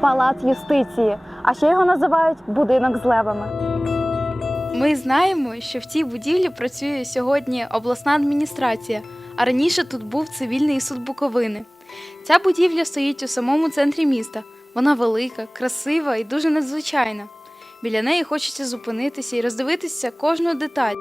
палац юстиції, а ще його називають будинок з левами. Ми знаємо, що в цій будівлі працює сьогодні обласна адміністрація, а раніше тут був цивільний суд Буковини. Ця будівля стоїть у самому центрі міста. Вона велика, красива і дуже надзвичайна. Біля неї хочеться зупинитися і роздивитися кожну деталь.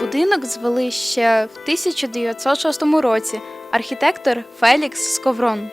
Будинок звели ще в 1906 році. Архітектор Фелікс Сковрон.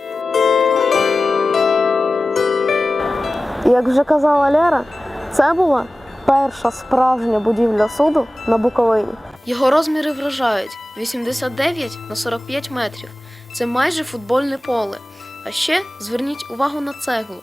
Як вже казала Лера, це була перша справжня будівля суду на Буковині. Його розміри вражають 89 на 45 метрів. Це майже футбольне поле. А ще зверніть увагу на цеглу.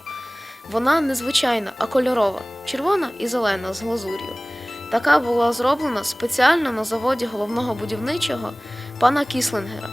Вона не звичайна, а кольорова, червона і зелена з глазур'ю. Така була зроблена спеціально на заводі головного будівничого пана Кіслингера.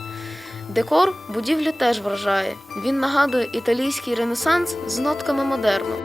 Декор будівлі теж вражає. Він нагадує італійський ренесанс з нотками модерну.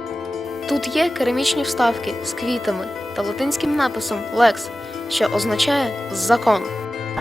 Тут є керамічні вставки з квітами та латинським написом Лекс, що означає закон.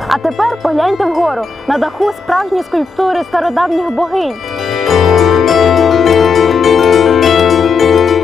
А тепер погляньте вгору на даху справжні скульптури стародавніх богинь.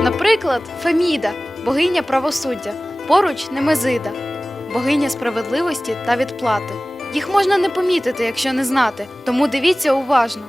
Наприклад, Феміда, богиня правосуддя, поруч Немезида, богиня справедливості та відплати. Їх можна не помітити, якщо не знати, тому дивіться уважно.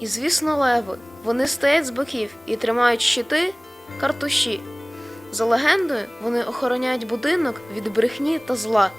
І, звісно, леви. Вони стоять з боків і тримають щити, картуші. За легендою, вони охороняють будинок від брехні та зла.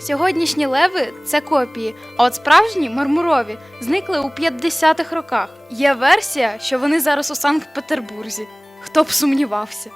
Сьогоднішні леви це копії, а от справжні мармурові зникли у 50-х роках. Є версія, що вони зараз у Санкт-Петербурзі. Хто б сумнівався.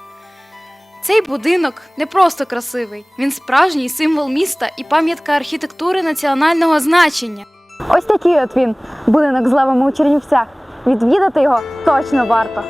Цей будинок не просто красивий, він справжній символ міста і пам'ятка архітектури національного значення. Ось такий от він, будинок з левами у Чернівцях. Відвідати його точно варто.